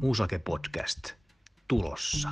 Musake Podcast tulossa.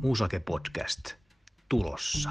Musake Podcast tulossa.